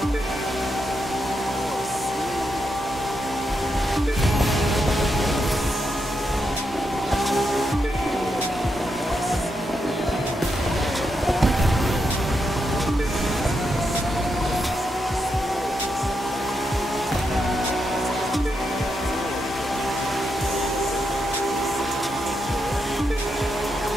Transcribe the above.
ハハハハ!